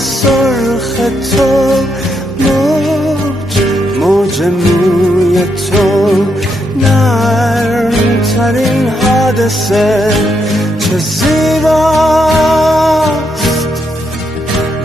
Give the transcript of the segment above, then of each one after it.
سرخ تو موج موج موی تو. نرمترین حادثه چه زیباست.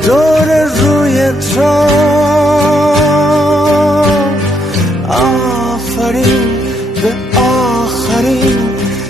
دور روی تو. آفرین به آخرین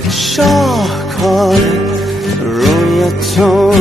شاهکار روی تو.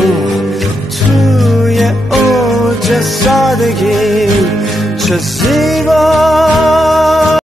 توی اوج سادگی چه زیبا.